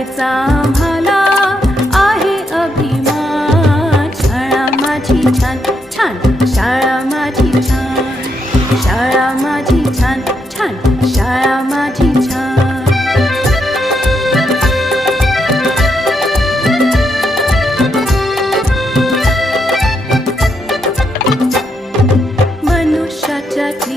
जायचा मला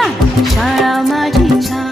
छान छान शाळा माझी छान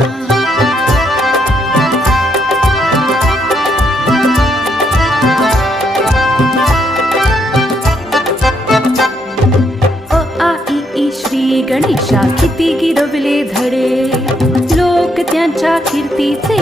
अ आ इ ई श्री गणेशा किती गिरवले धडे लोक त्यांच्या कीर्तीचे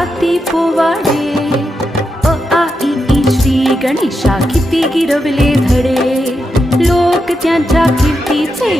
आती पोवाडे ओ आ इ ई श्री गणेशा किती गिरवले धडे लोक त्यांच्या कीर्तीचे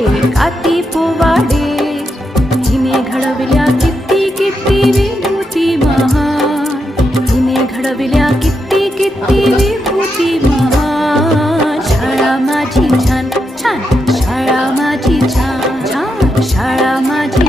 किती किती विभूती महान शाळा माझी छान छान शाळा माझी छान छान शाळा माझी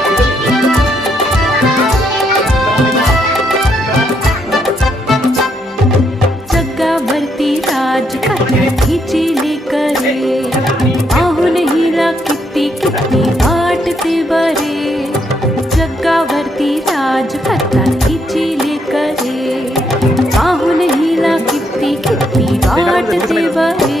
वाटते बरे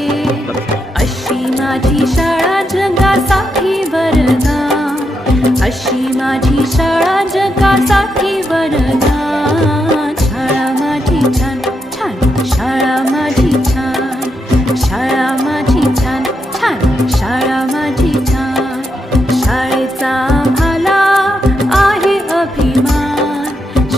अशी माझी शाळा जगासाठी वरदान अशी माझी शाळा जगासाठी वरदान